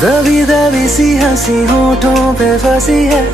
दबी दबी सी हँसी होठों पे फंसी है।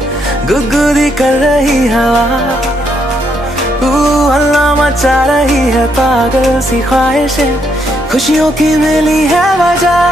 गुदगुदी कर रही हवा। अल्लाह मचा रही है पागल सी ख्वाहिशें। खुशियों की मिली है वजह।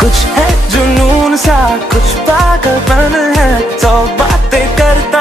कुछ है जुनून सा, कुछ पागलपन है। सौ बातें करता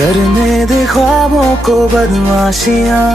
करने दे ख्वाबों को बदमाशियाँ,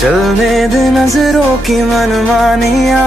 चलने दे नज़रों की मनमानिया।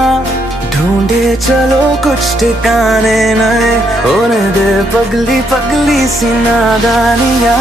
ढूंढे चलो कुछ ठिकाने नए होने दे पगली पगली सी नादानिया।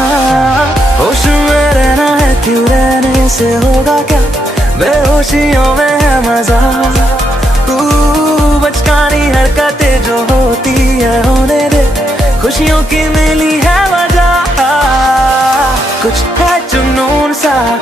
होश में रहना है क्यों रहने से होगा क्या? बेहोशियों में है मज़ा। बचकानी हरकतें जो होती है होने दे खुशियों की मिली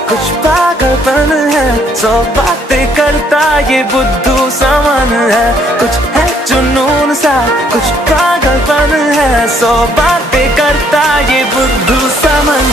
कुछ पागलपन है, सौ बातें करता ये बुद्धू सामान है। कुछ है जुनून सा, कुछ पागलपन है, सौ बातें करता ये बुद्धू समन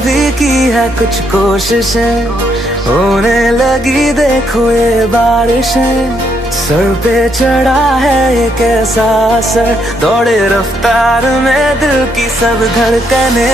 भी की है कुछ कोशिशें। होने लगी देखो ये बारिशें। सर पे चढ़ा है ये कैसा असर। दौड़े रफ्तार में दिल की सब धड़कने।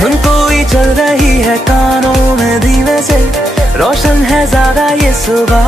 धुन कोई चल रही है कानों में धीमे से। रोशन है ज़्यादा ये सुबह।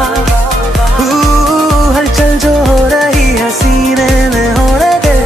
हलचल जो हो रही है सीने में होने दे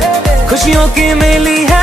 खुशियों की मिली है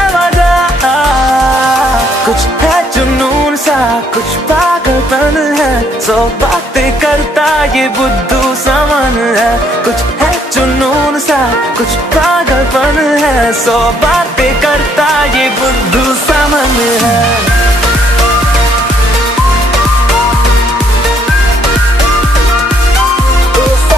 पागलपन है, सौ बातें करता ये बुद्धू समन है। कुछ है चुनून सा, कुछ पागलपन है, सौ बातें करता ये बुद्धू समन है।